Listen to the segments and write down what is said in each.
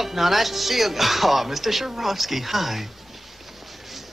Hamilton. Now, nice to see you again. Oh, Mr. Shorofsky, hi.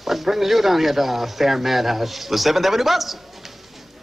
What brings you down here to Fair Madhouse? The 7th Avenue bus?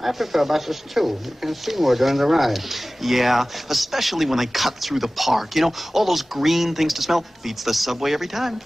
I prefer buses too. You can see more during the ride. Yeah, especially when they cut through the park. You know, all those green things to smell beats the subway every time.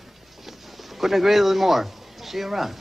Couldn't agree with more. See you around.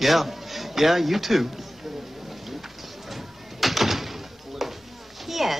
Yeah, yeah, you too.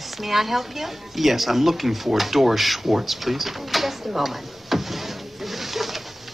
Yes, may I help you? Yes, I'm looking for Doris Schwartz, please. Just a moment.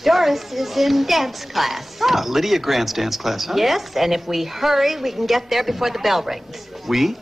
Doris is in dance class. Ah, Lydia Grant's dance class, huh? Yes, and if we hurry, we can get there before the bell rings. We?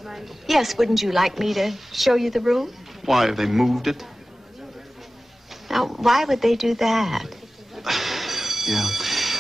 Yes, wouldn't you like me to show you the room? Why, have they moved it? Now, why would they do that? Yeah.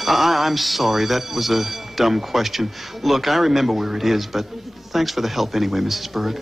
I, I'm sorry, that was a dumb question. Look, I remember where it is, but thanks for the help anyway, Mrs. Berg.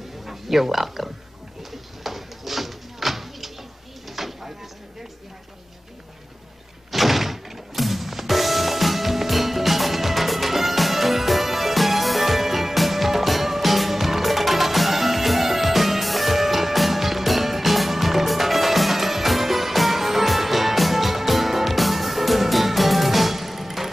You're welcome.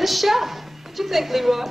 The show. What do you think, Leroy?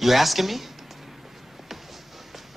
You asking me?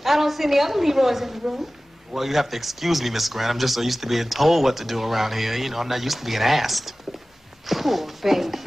I don't see any other Leroys in the room. Well, you have to excuse me, Miss Grant. I'm just so used to being told what to do around here. You know, I'm not used to being asked. Poor baby.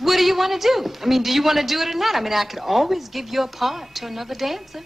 What do you want to do? I mean, do you want to do it or not? I mean, I could always give your part to another dancer.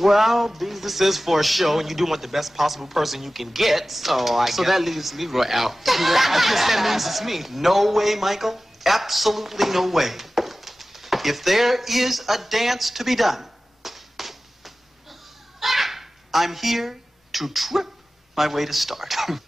Well, this is for a show, and you do want the best possible person you can get, so I So guess- that leaves Leroy out. I guess that means it's me. No way, Michael. Absolutely no way. If there is a dance to be done, I'm here to trip my way to start. Jim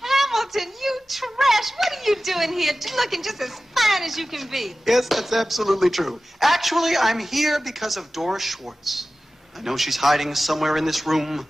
Hamilton, you trash. What are you doing here? You're looking just as fine as you can be. yes, that's absolutely true. Actually, I'm here because of Doris Schwartz. I know she's hiding somewhere in this room.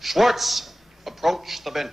Schwartz, approach the bench.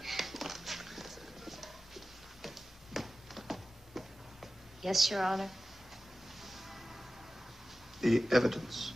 Yes, Your Honor. The evidence.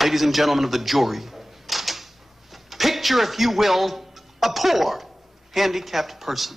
Ladies and gentlemen of the jury, picture, if you will, a poor, handicapped person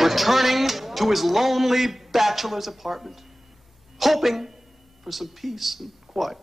returning to his lonely bachelor's apartment, hoping for some peace and quiet,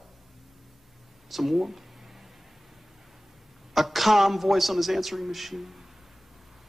some warmth, a calm voice on his answering machine.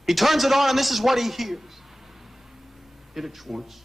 He turns it on, and this is what he hears. Hit it, Schwartz.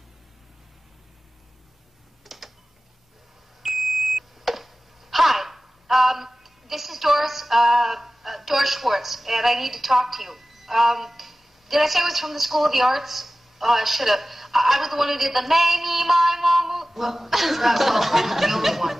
And I need to talk to you. Um, did I say it was from the School of the Arts? Oh, I should have. I, I was the one who did the "May Me My Mama." Well, that's not the only one.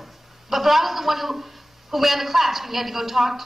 But but I was the one who who ran the class when you had to go talk. To,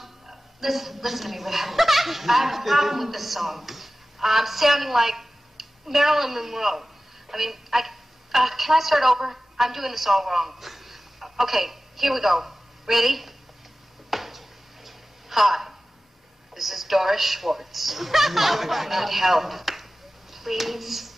listen, listen to me, Red. I have a problem with this song. I'm sounding like Marilyn Monroe. I mean, I uh, can I start over? I'm doing this all wrong. Okay, here we go. Ready? Hi, this is Doris Schwartz. I need help. Please?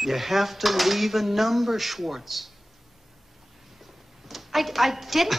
You have to leave a number, Schwartz. I, I didn't.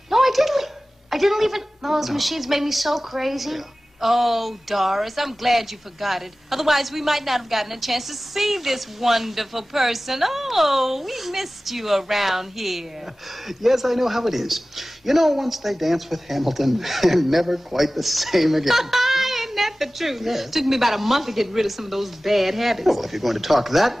No, I didn't. leave- I didn't leave it. Those machines made me so crazy. Oh, Doris, I'm glad you forgot it. Otherwise, we might not have gotten a chance to see this wonderful person. Oh, we missed you around here. Yes, I know how it is. You know, once they dance with Hamilton, they're never quite the same again. Isn't that the truth? It Took me about a month to get rid of some of those bad habits. Oh, well, if you're going to talk that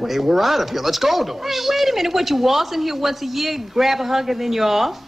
way, we're out of here. Let's go, Doris. Hey, wait a minute. What, you waltz in here once a year, grab a hug, and then you're off?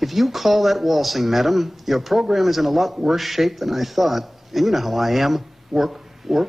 If you call that waltzing, madam, your program is in a lot worse shape than I thought. And you know how I am. Work, work,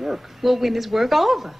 work. Well, when is work over?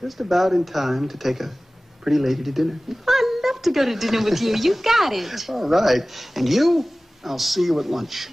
Just about in time to take a pretty lady to dinner. I'd love to go to dinner with you. You got it. All right. And you, I'll see you at lunch.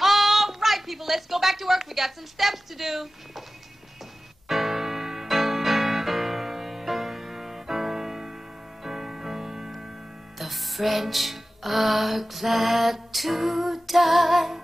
All right, people, let's go back to work. We got some steps to do. French are glad to die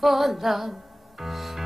for love.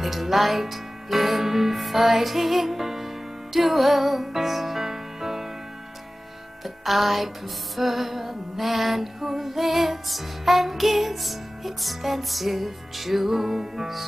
They delight in fighting duels. But I prefer a man who lives and gives expensive jewels.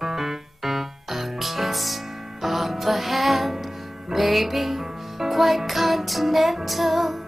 A kiss on the hand may be quite continental,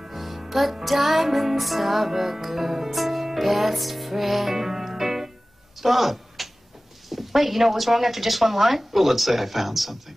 but diamonds are a girl's best friend. Stop. Wait, you know what was wrong after just one line? Well, let's say I found something.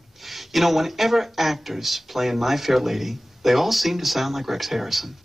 You know, whenever actors play in My Fair Lady, they all seem to sound like Rex Harrison.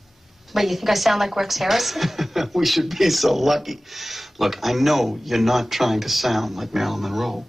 Wait, you think I sound like Rex Harrison? we should be so lucky. Look, I know you're not trying to sound like Marilyn Monroe,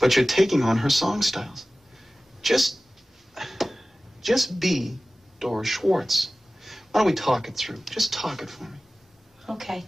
but you're taking on her song styles. Just, just be Doris Schwartz. Why don't we talk it through? Just talk it for me. Okay.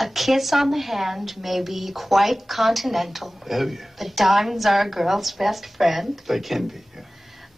A kiss on the hand may be quite continental, Oh yeah, but diamonds are a girl's best friend. they can be. Yeah.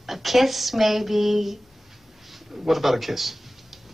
A kiss may be What about a kiss?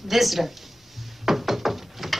visitor.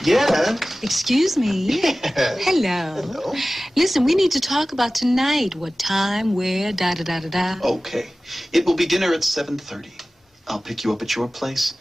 Yeah. Excuse me. Hello. Hello. Listen, we need to talk about tonight. What time, where, da da da da da. Okay. It will be dinner at 7:30. I'll pick you up at your place.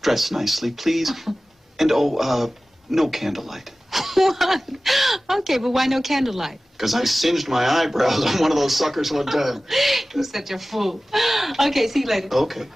Dress nicely, please. And oh, uh, no candlelight. What? Okay, but why no candlelight? Because I singed my eyebrows on one of those suckers one time. You're such a fool. Okay, see you later. Okay.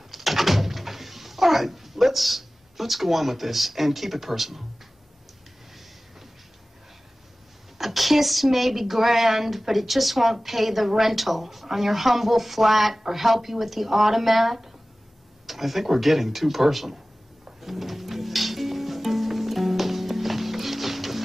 All right. Let's let's go on with this and keep it personal. A kiss may be grand, but it just won't pay the rental on your humble flat or help you with the automat. I think we're getting too personal.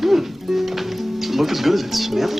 Hmm. Look as good as it smells.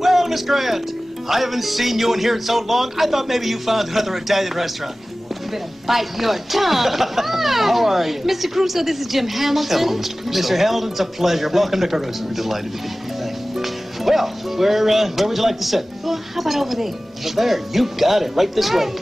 Well, Miss Grant, I haven't seen you in here in so long. I thought maybe you found another Italian restaurant. You better bite your tongue. How are you? Mr. Crusoe, this is Jim Hamilton. Hello, Mr. Crusoe. Mr. Hamilton, it's a pleasure. Welcome to Caruso. We're delighted to be here. Well, where uh, where would you like to sit? Well, how about over there? Over there. You got it. Right this way.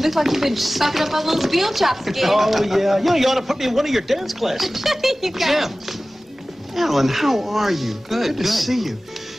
Looks like you've been sucking up all those veal chops again. Oh yeah. You know, you ought to put me in one of your dance classes. you got Jim. Alan, how are you? Good, to good. see you.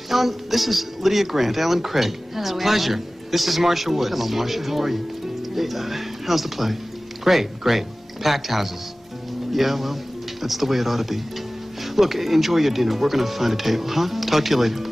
Alan, this is Lydia Grant, Alan Craig. Hello, it's a Pleasure. This is Marsha Woods. Hello, Marcia. How are you? Hey, uh, how's the play? Great, great. Packed houses. Yeah, well, that's the way it ought to be. Look, enjoy your dinner. We're going to find a table, huh? Talk to you later.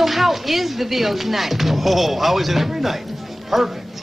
So how is the veal tonight? Oh, how is it every night? Perfect.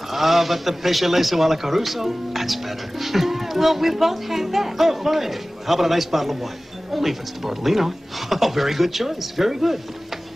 Ah, but the pesce alla Caruso, that's better. Well, we both had that. Oh, fine. How about a nice bottle of wine? Only if it's the Bardolino. Oh, very good choice. Very good.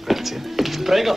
Grazie. Prego.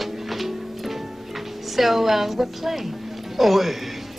So, uh, we're playing. Oh, eh,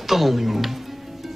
the lonely room.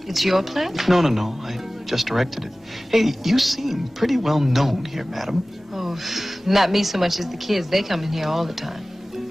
It's your play? No, no, no. I just directed it. Hey, you seem pretty well known here, madam. Oh, not me so much as the kids. They come in here all the time.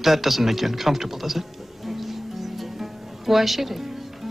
That doesn't make you uncomfortable, does it? Why should it?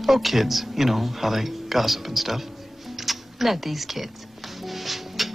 Oh, kids. You know how they gossip and stuff. Not these kids.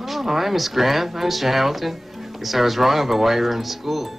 Oh, hi, Miss Grant. Hi, Mr. Hamilton. Guess I was wrong about why you were in school.